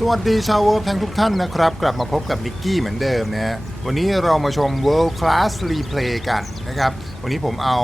สวัสดีชาวเวิร์แพงทุกท่านนะครับ กลับมาพบกับนิกกี้เหมือนเดิมนะฮะวันนี้เรามาชม World Class Replay กันนะครับ วันนี้ผมเอา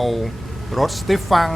รถสติฟฟัง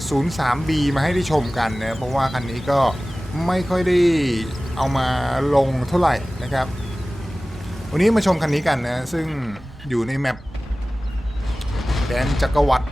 103B มาให้ได้ชมกันนะเพราะว่าคันนี้ก็ไม่ค่อยได้เอามาลงเท่าไหร่นะครับ วันนี้มาชมคันนี้กันนะซึ่งอยู่ในแมปแดนจักรวรรดิ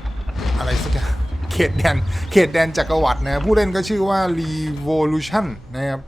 อะไรสักอย่างเขตแดนเขตแดนจักรวรรดินะผู้เล่นก็ชื่อว่า Revolution นะครับ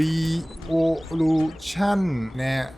Revolution นะฮะ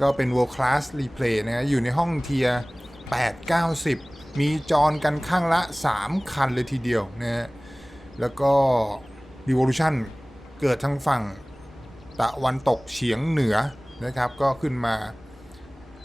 ก็เป็น World Class Replay นะฮะอยู่ในห้องเทียร์8 90 มีจอนกันข้างละ 3 คันเลยทีเดียวนะฮะแล้วก็ Revolution เกิดทางฝั่งตะวันตกเฉียงเหนือนะครับ ก็ขึ้นมา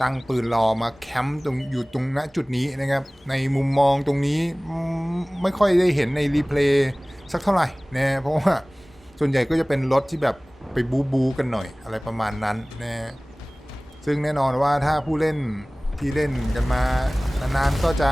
ตั้งปืนรอมาแคมป์ตรงอยู่ตรงณจุดนี้นะครับ ในมุมมองตรงนี้ไม่ค่อยได้เห็นในรีเพลย์สักเท่าไหร่นะเพราะว่าส่วนใหญ่ก็จะเป็นรถที่แบบไปบูบูกันหน่อยอะไรประมาณนั้นนะซึ่งแน่นอนว่าถ้าผู้เล่นที่เล่นกันมานานๆก็จะ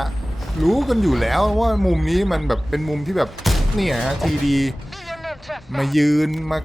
รู้กันอยู่แล้วว่ามุมนี้มันแบบเป็นมุมที่แบบเนี่ยฮะทีดีมายืนมา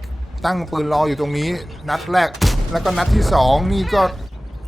ตั้งปืนรออยู่ตรงนี้ นัดแรกแล้วก็นัดที่สองนี่ก็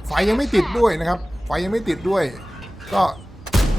ไฟยังไม่ติดด้วยนะครับ ไฟยังไม่ติดด้วย ก็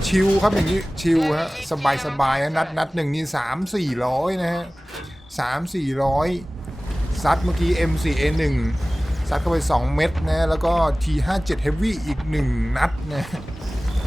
ชิลครับอย่างนี้ชิลฮะสบายสบายๆฮะนัดนัดหนึ่งนี่สามสี่ร้อยนะฮะสามสี่ร้อยซัดเมื่อกี้ M4A1 ซัดเข้าไป 2 เม็ดนะแล้วก็ T57 Heavy อีก 1 นัดนะ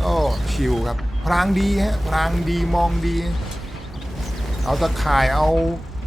โอ้ชิลครับพรางดีฮะพรางดีมองดี เอาตะข่ายเอา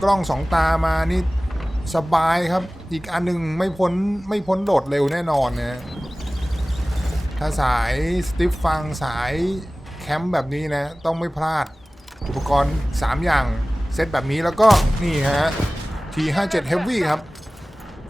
กล้องสองตามานี่สบายครับ อีกอันหนึ่งไม่พ้นไม่พ้นโดดเร็วแน่นอนนะ ถ้าสายสติฟฟังสายแคมป์แบบนี้นะ ต้องไม่พลาดอุปกรณ์ 3 อย่างเซตแบบนี้แล้วก็นี่ฮะ T57 Heavy ครับ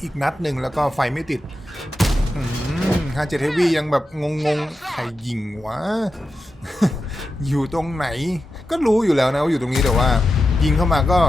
อีกนัดหนึ่งแล้วก็ไฟไม่ติด57 Heavy ยังแบบงงๆใครยิงวะ อยู่ตรงไหน ก็รู้อยู่แล้วนะว่าอยู่ตรงนี้แต่ว่า ยิงเข้ามาก็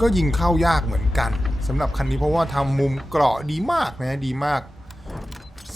ก็ยิงเข้ายากเหมือนกันสำหรับคันนี้เพราะว่าทำมุมเกราะดีมากนะดีมาก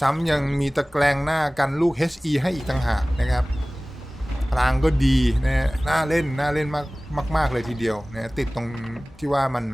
ซ้ำยังมีตะแกรงหน้ากันลูก HE ให้อีกต่างหากนะครับพลางก็ดีนะฮะน่าเล่นน่าเล่นมากมากๆเลยทีเดียวนะติดตรงที่ว่ามัน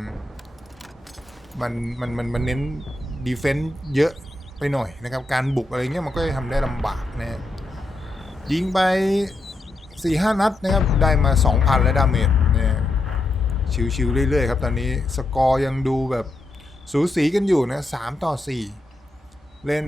มันมันมันมันเน้นดีเฟนต์เยอะไปหน่อยนะครับ การบุกอะไรเงี้ยมันก็จะทำได้ลำบากนะฮะยิงไป4ี่ห้านัดนะครับ ได้มา 2,000 แล้วดาเมจนี่ยชิวๆเรื่อยๆครับ ตอนนี้สกอร์ยังดูแบบสูสีกันอยู่นะ3ต่อ4 เล่น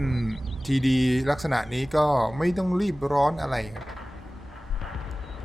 ทีดีลักษณะนี้ก็ไม่ต้องรีบร้อนอะไรครับ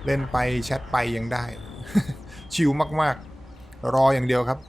เล่นไปแชทไปยังได้ ชิวมากๆ รออย่างเดียวครับ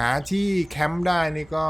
หาที่แคมป์ได้นี่ก็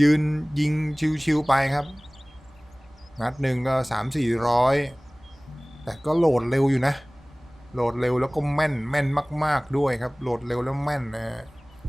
ยืนยิงชิวๆไปครับ นัดหนึ่งก็สามสี่ร้อยแต่ก็โหลดเร็วอยู่นะ โหลดเร็วแล้วก็แม่นแม่นมาก ๆด้วยครับ โหลดเร็วแล้วแม่นนะฮะ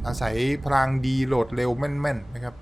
อาศัยพลางดีโหลดเร็วแม่นๆนะครับ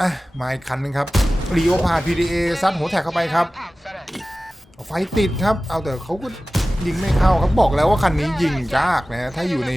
อะมาอีกคันหนึงครับรีโอพาด PDA ซัดหัวแท็กเข้าไปครับ ไฟติดครับ เอาแต่เขาก็ยิงไม่เข้าครับบอกแล้วว่าคันนี้ยิงยากนะฮะถ้าอยู่ใน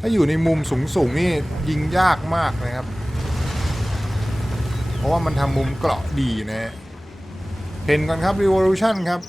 ถ้าอยู่ในมุมสูงสูงนี่ยิงยากมากนะครับ เพราะว่ามันทำมุมเกราะดีนะฮะเห็นก่อนครับ Revolution ครับ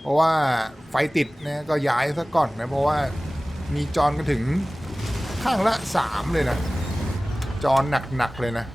เพราะว่าไฟติดนะก็ย้ายซะก่อนนะเพราะว่ามีจอนกันถึงข้างละ 3 เลยนะ จอนหนักๆเลยนะ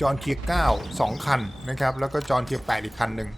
จอนเทียร์เก้าสองคันนะครับ แล้วก็จอนเทียร์แปดอีกคันหนึ่ง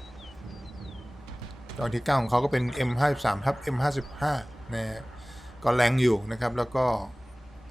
จอนเทียร์เก้าของเขาก็เป็น M53 ทับ M55 นะฮะก็แรงอยู่นะครับ แล้วก็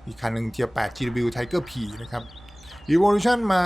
อีกคันหนึ่งเทียร์8 GW Tiger P นะครับ Evolution มา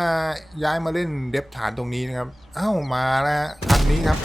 ย้ายมาเล่นเดฟฐานตรงนี้นะครับ อ้าว มาแล้วคันนี้ครับ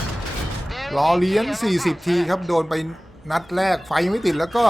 ล้อเลี้ยง 40 ทีครับ โดนไปนัดแรกไฟยังไม่ติดแล้วก็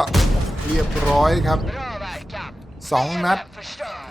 เรียบร้อยครับ 2นัด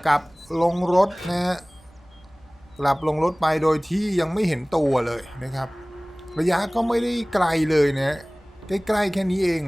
กลับลงรถนะฮะกลับลงรถไปโดยที่ยังไม่เห็นตัวเลยนะครับ ระยะก็ไม่ได้ไกลเลยนะใกล้ๆแค่นี้เอง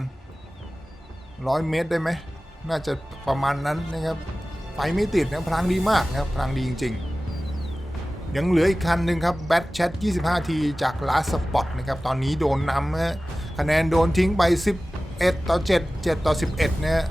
ร้อยเมตรได้ไหมน่าจะประมาณนั้นนะครับไฟไม่ติดนะพลังดีมากนะครับพลังดีจริง ๆ ยังเหลืออีกคันหนึ่งครับแบทแชท25 ทีจากลาสปอตนะครับตอนนี้โดนนำนะฮะคะแนนโดนทิ้งไป 11 ต่อ 7 7 ต่อ 11นะฮะ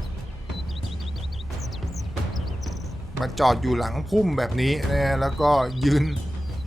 มาจอดอยู่หลังพุ่มแบบนี้นะฮะแล้วก็ยืน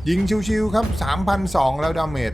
ยิงชิวๆครับ3,200แล้วดาเมจ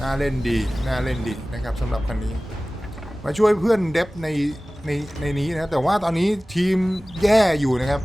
น่าเล่นดีน่าเล่นดีนะครับสำหรับคันนี้ มาช่วยเพื่อนเดฟในในในนี้นะ แต่ว่าตอนนี้ทีมแย่อยู่นะครับ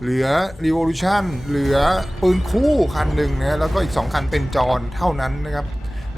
เหลือ Revolution เหลือปืนคู่คันหนึ่งนะแล้วก็อีก 2 คันเป็นจอนเท่านั้นนะครับ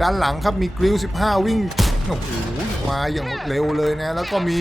ด้านหลังครับมีกริล15 วิ่งโอ้โหมาอย่างเร็วเลยนะ แล้วก็มี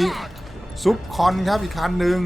ซุปคอนครับอีกคันหนึ่ง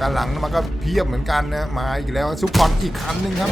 ด้านหลังมันก็เพียบเหมือนกันนะ มาอีกแล้วซุปคอนอีกคันหนึ่งครับ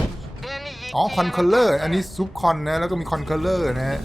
อ๋อคอนเคอร์เลอร์ อันนี้ซุปคอนนะ แล้วก็มีคอนเคอร์เลอร์นะฮะ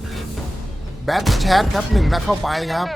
แบทแชทครับหนึ่งนัดเข้าไปครับ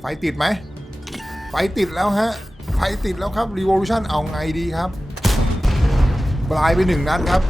ไฟติดไหม ไฟติดแล้วฮะ ไฟติดแล้วครับ Revolution เอาไงดีครับปลายไปหนึ่งนัดครับ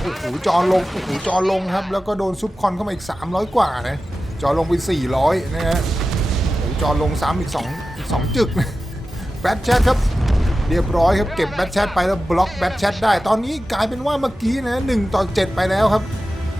โอ้โหจอลงโอ้โหจอลงครับ แล้วก็โดนซุปคอนเข้ามาอีก 300 กว่านะจอลงไป400นะฮะโอ้โหจอลงซ้ำอีก2อีก2จึกนะ บทแชทครับ เรียบร้อยครับเก็บแบทแชทไปแล้วบล็อกแบทแชทได้ ตอนนี้กลายเป็นว่าเมื่อกี้นะ1ต่อ7ไปแล้วครับ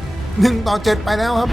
1ต่อ7ไปแล้วครับ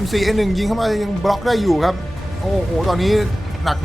MCN1 ยิงเข้ามายังบล็อกได้อยู่ครับ โอ้โหตอนนี้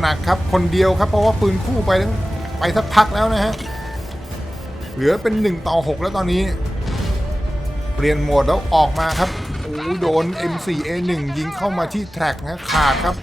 หนักๆครับ คนเดียวครับ เพราะว่าปืนคู่ไปทั้งไปสักพักแล้วนะฮะเหลือเป็น 1 ต่อ 6 แล้วตอนนี้ เปลี่ยนโหมดแล้วออกมาครับโอ้โดน M4A1 ยิงเข้ามาที่แทร็กนะขาดครับ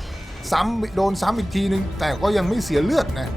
ซ้ำโดนซ้ำอีกทีนึง แต่ก็ยังไม่เสียเลือดนะ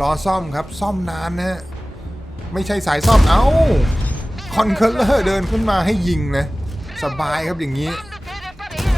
รอซ่อมครับซ่อมนานนะไม่ใช่สายซ่อมเอ้าคอนเคอร์เลอร์เดินขึ้นมาให้ยิงนะสบายครับอย่างนี้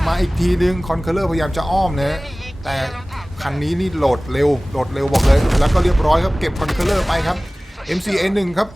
มาอีกทีนึงคอนเคอร์เลอร์พยายามจะอ้อมนะฮะแต่คันนี้นี่โหลดเร็วโหลดเร็วบอกเลย แล้วก็เรียบร้อยครับเก็บคอนเคอร์เลอร์ไปครับ MCA1 ครับ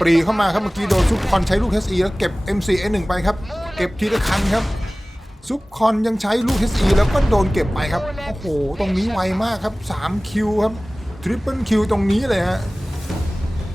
ปรีเข้ามาครับเมื่อกี้โดนซุปคอนใช้ลูก SE แล้วเก็บ MCA1 ไปครับ เก็บทีละคันครับ ซุปคอนยังใช้ลูก SE แล้วก็โดนเก็บไปครับ โอ้โห ตรงนี้ไวมากครับ 3 คิวครับ ทริปเปิลคิวตรงนี้เลยฮะ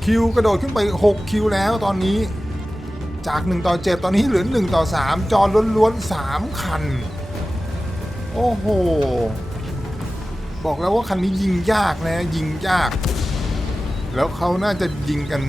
คิวกระโดดขึ้นไป 6 คิวแล้วตอนนี้ จาก 1 ต่อ 7 ตอนนี้เหลือ 1 ต่อ 3 จอล้วนๆ 3 คัน โอ้โห บอกแล้วว่าคันนี้ยิงยากนะ ยิงยาก แล้วเขาน่าจะยิงกัน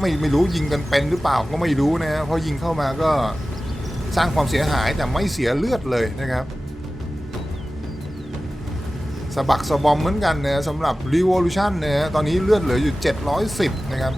ไม่ไม่รู้ยิงกันเป็นหรือเปล่าก็ไม่รู้นะเพราะยิงเข้ามาก็ สร้างความเสียหายแต่ไม่เสียเลือดเลยนะครับสะบักสะบอมเหมือนกันนะสำหรับ Revolution นะตอนนี้เลือดเหลืออยู่ 710 นะครับ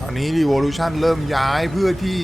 ตอนนี้ Revolution เริ่มย้ายเพื่อที่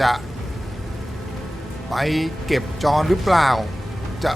จะไปเก็บจอนหรือเปล่า จะ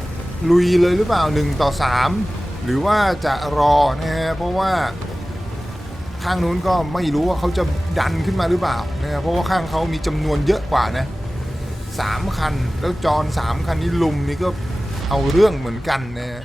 ลุยเลยหรือเปล่า 1 ต่อ 3 หรือว่าจะรอนะฮะเพราะว่า ข้างนู้นก็ไม่รู้ว่าเขาจะดันขึ้นมาหรือเปล่านะเพราะว่าข้างเขามีจำนวนเยอะกว่านะสามคัน แล้วจอนสามคันนี้ลุมนี่ก็เอาเรื่องเหมือนกันนะ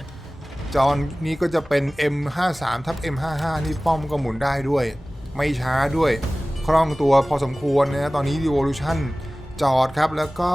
จอนนี้ก็จะเป็น M53 ทับ M55 นี่ป้อมก็หมุนได้ด้วย ไม่ช้าด้วย คล่องตัวพอสมควรนะตอนนี้ Revolution จอดครับแล้วก็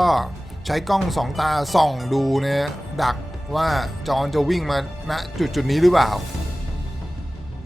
ใช้กล้องสองตาส่องดูนะดักว่าจอนจะวิ่งมาณจุดจุดนี้หรือเปล่า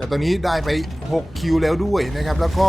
แต่ตอนนี้ได้ไป 6 คิวแล้วด้วยนะครับ แล้วก็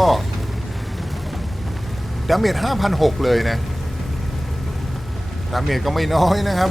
ดาเมจ5,006เลยนะดาเมจก็ไม่น้อยนะครับ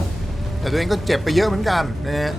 แต่ตัวเองก็เจ็บไปเยอะเหมือนกันนะฮะ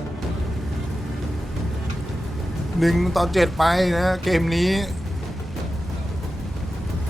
หนึ่งต่อเจ็ดไปนะเกมนี้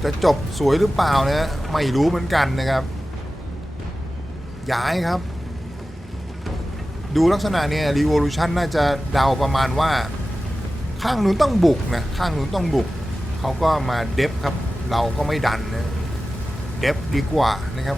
จะจบสวยหรือเปล่านะไม่รู้เหมือนกันนะครับ ย้ายครับ ดูลักษณะเนี่ย Revolution น่าจะเดาประมาณว่า ข้างนู้นต้องบุกนะ ข้างนู้นต้องบุก เขาก็มาเดฟครับ เราก็ไม่ดันนะเดฟดีกว่านะครับ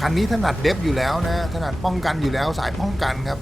คันนี้ถนัดเดฟอยู่แล้วนะ ถนัดป้องกันอยู่แล้วสายป้องกันครับ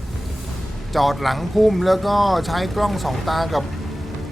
จอดหลังพุ่มแล้วก็ใช้กล้องสองตากับ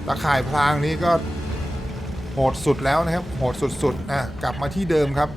ตะข่ายพรางนี้ก็โหดสุดแล้วนะครับ โหดสุดๆอะกลับมาที่เดิมครับ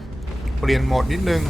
เปลี่ยนโหมดนิดนึง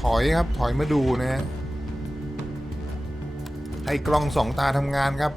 ถอยครับ ถอยมาดูนะฮะให้กล้องสองตาทำงานครับ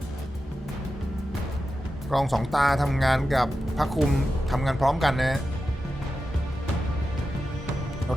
กองสองตาทำงานกับพระคุมทำงานพร้อมกันนะฮะ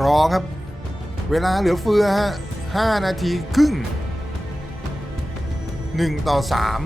รอครับ เวลาเหลือเฟือฮะห้านาทีครึ่งหนึ่งต่อสาม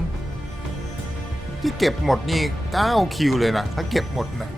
ที่เก็บหมดนี่9คิวเลยนะถ้าเก็บหมดนะ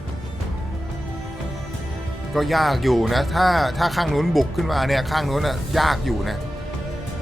ก็ยากอยู่นะ ถ้าถ้าข้างนู้นบุกขึ้นมาเนี่ยข้างนู้นน่ะยากอยู่นะ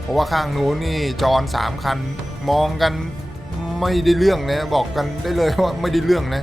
เพราะว่าข้างนู้นนี่จอนสามคันมองกัน ไม่ได้เรื่องนะ บอกกันได้เลยว่าไม่ได้เรื่องนะ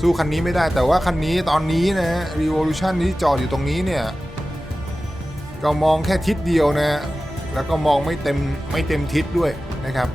สู้คันนี้ไม่ได้แต่ว่าคันนี้ตอนนี้นะ Revolution นี้จอดอยู่ตรงนี้เนี่ย ก็มองแค่ทิศเดียวนะ แล้วก็มองไม่เต็มไม่เต็มทิศด้วยนะครับ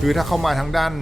คือถ้าเข้ามาทางด้าน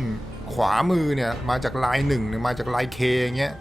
ขวามือเนี่ยมาจากลายหนึ่งเนี่ยมาจากลายเคอย่างเงี้ย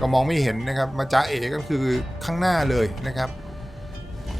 ก็มองไม่เห็นนะครับ มาจ้าเอก็คือข้างหน้าเลยนะครับ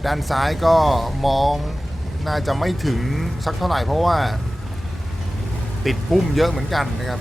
ด้านซ้ายก็มอง น่าจะไม่ถึงสักเท่าไหร่เพราะว่า ติดพุ่มเยอะเหมือนกันนะครับ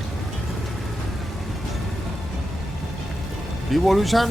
Revolution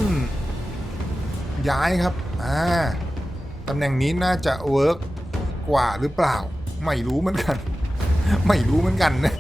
ย้ายครับ อ่า ตำแหน่งนี้น่าจะเวิร์กกว่าหรือเปล่า ไม่รู้เหมือนกัน ไม่รู้เหมือนกันนะ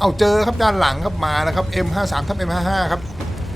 เอาเจอครับด้านหลังครับมานะครับ M53 ทับ M55 ครับ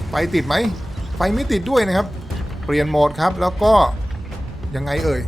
ไฟติดไหม ไฟไม่ติดด้วยนะครับ เปลี่ยนโหมดครับ แล้วก็ยังไงเอ่ย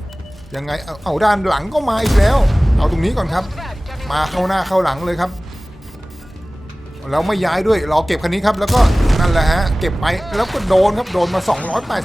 ยังไงเอาเอาด้านหลังก็มาอีกแล้ว เอาตรงนี้ก่อนครับ มาเข้าหน้าเข้าหลังเลยครับแล้วไม่ย้ายด้วยรอเก็บคันนี้ครับ แล้วก็นั่นแหละฮะเก็บไปแล้วก็โดนครับโดนมา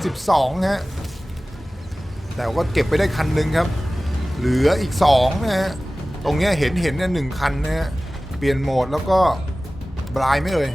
282ฮะแต่ก็เก็บไปได้คันหนึ่งครับ เหลืออีก2นะฮะตรงเนี้ยเห็นเห็นเนี่ยหนึ่งคันนะฮะเปลี่ยนโหมดแล้วก็บลายไม่เอ่ย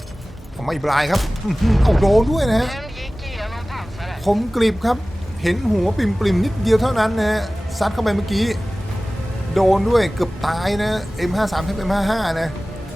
ผมไม่บลายครับออหือเอาโดนด้วยนะฮะ En gick igenom pansaret. ผมกริบครับ เห็นหัวปริมปริมๆนิดเดียวเท่านั้นนะฮะ ซัดเข้าไปเมื่อกี้ โดนด้วยเกือบตายนะ M53 ทับ M55 นะ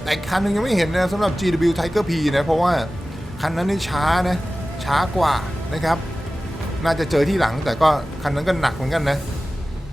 แต่คันหนึงยังไม่เห็นนะสำหรับ GW Tiger P นะ เพราะว่าคันนั้นนี่ช้านะ ช้ากว่านะครับ น่าจะเจอที่หลังแต่ก็คันนั้นก็หนักเหมือนกันนะ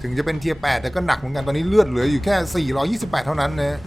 ถึงจะเป็นเทียร์8แต่ก็หนักเหมือนกันตอนนี้เลือดเหลืออยู่แค่ 428 เท่านั้นนะ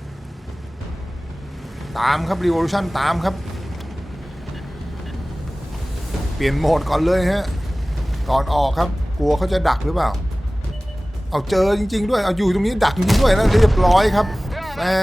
ตามครับ Revolution ตามครับ เปลี่ยนโหมดก่อนเลยฮะก่อนออกครับ กลัวเขาจะดักหรือเปล่า เอาเจอจริง ๆ ด้วยเอาอยู่ตรงนี้ดักจริงด้วยแล้วเรียบร้อยครับแม่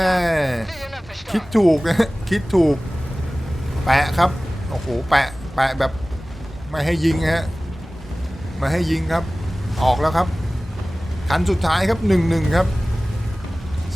คิดถูกนะคิดถูก แปะครับโอ้โหแปะแปะแบบไม่ให้ยิงฮะไม่ให้ยิงครับ ออกแล้วครับคันสุดท้ายครับหนึ่งหนึ่งครับ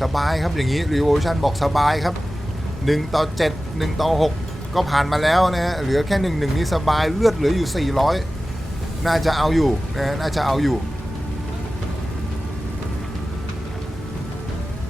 สบายครับอย่างนี้ Revolution บอกสบายครับ1ต่อ7 1ต่อ6ก็ผ่านมาแล้วนะฮะเหลือแค่1 1นี่สบายเลือดเหลืออยู่400น่าจะเอาอยู่นะน่าจะเอาอยู่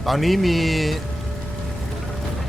ตอนนี้มี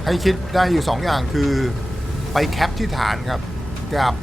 ให้คิดได้อยู่ 2 อย่างคือไปแคปที่ฐานครับกับ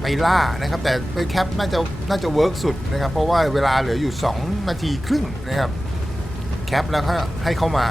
ไปล่านะครับ แต่ไปแคปน่าจะน่าจะเวิร์กสุดนะครับ เพราะว่าเวลาเหลืออยู่ 2 นาทีครึ่งนะครับ แคปแล้วก็ให้เข้ามา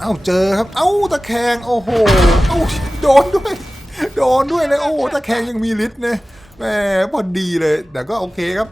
เอ้าเจอครับ เอ้าตะแคงโอ้โหเอ้าโดนด้วย โดนด้วยเลยโอ้โหตะแคงยังมีฤทธิ์นะแหมพอดีเลย แต่ก็โอเคครับ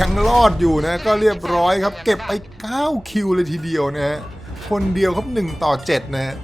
ยังรอดอยู่นะ ก็เรียบร้อยครับ เก็บไป 9 คิวเลยทีเดียวนะฮะ คนเดียวครับ 1 ต่อ 7 นะฮะ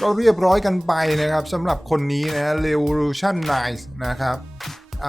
ก็เรียบร้อยกันไปนะครับสำหรับคนนี้นะ Revolution Nice นะครับเ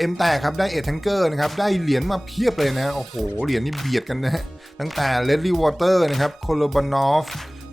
อ็มแตกครับได้เอท a ทงเกอร์นะครับได้เหรียญมาเพียบเลยนะ โอ้โห เหรียญนี่เบียดกันนะฮะตั้งแต่ l e d l y Water นะครับโคโลบานอฟ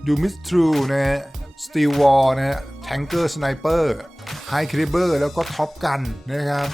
ดูมิสทรูนะฮะสตีลวอลนะฮะ แทงเกอร์สไนเปอร์ไฮคริเบอร์แล้วก็ท็อปกันนะครับ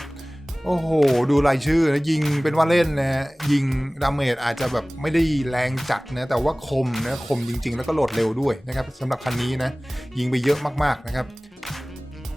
โอ้โห ดูรายชื่อนะยิงเป็นว่าเล่นนะฮะยิงดาเมจอาจจะแบบไม่ได้แรงจัดนะ แต่ว่าคมนะ คมจริง ๆ แล้วก็โหลดเร็วด้วยนะครับสำหรับคันนี้นะ ยิงไปเยอะมากๆนะครับ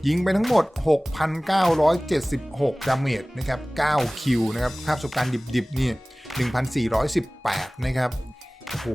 ยิงไปทั้งหมด 6,976 ดาเมจนะครับ 9 คิวนะครับค่าประสบการณ์ดิบๆนี่1,418 นะครับ โอ้โห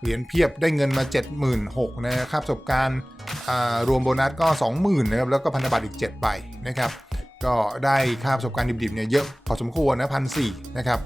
เหรียญเพียบได้เงินมา 76,000นะครับค่าประสบการณ์ รวมโบนัสก็ 20,000นะครับแล้วก็พันธบัตรอีก7ใบนะครับก็ได้ค่าประสบการณ์ดิบๆเนี่ยเยอะพอสมควรนะพันสนะครับ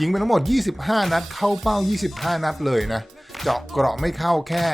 ยิงไปทั้งหมด 25 นัดเข้าเป้า 25 นัดเลยนะเจาะเกราะไม่เข้าแค่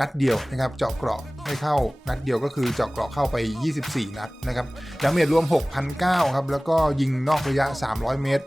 นัดเดียวนะครับเจาะเกราะไม่เข้านัดเดียวก็คือเจาะเกราะเข้าไป 24 นัดนะครับดาเมจรวม 6,009ครับแล้วก็ยิงนอกระยะ 300 เมตร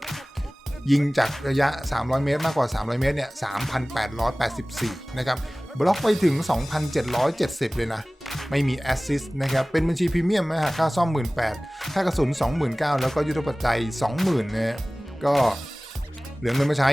ยิงจากระยะ 300 เมตร มากกว่า 300 เมตรเนี่ย3,884 นะครับ บล็อกไปถึง 2,770 เลยนะ ไม่มีแอสซิสต์นะครับ เป็นบัญชีพรีเมียมนะฮะค่าซ่อม 18,000ค่ากระสุน 29,000 แล้วก็ยุทธปัจจัย 20,000นะก็เหลือเงินมาใช้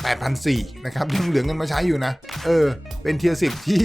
8,400นะครับ ยังเหลือเงินมาใช้อยู่นะ เออ เป็นเทียร์สิบที่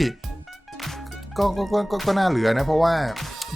ก็ก็ก็ก็ก็น่าเหลือนะ เพราะว่า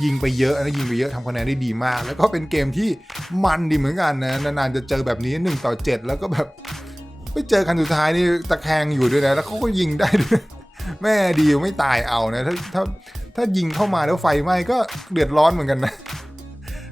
ยิงไปเยอะนะยิงไปเยอะทำคะแนนได้ดีมาก แล้วก็เป็นเกมที่มันดีเหมือนกันนะนานๆจะเจอแบบนี้ 1 ต่อ 7 แล้วก็แบบ ไปเจอคันสุดท้ายนี่ตะแคงอยู่ด้วยนะแล้วเขาก็ยิงได้ด้วยแม่ดีไม่ตายเอานะถ้าถ้าถ้ายิงเข้ามาแล้วไฟไหม้ก็เดือดร้อนเหมือนกันนะ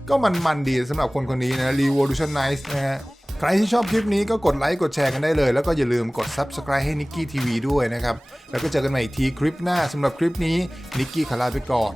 ก็มันมันดีสำหรับคนคนนี้นะ Revolutionize นะฮะใครที่ชอบคลิปนี้ก็กดไลค์กดแชร์กันได้เลย แล้วก็อย่าลืมกด Subscribe ให้ Nicky TV ด้วยนะครับ แล้วก็เจอกันใหม่อีกทีคลิปหน้าสำหรับคลิปนี้นิกกี้ขอลาไปก่อน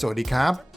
สวัสดีครับ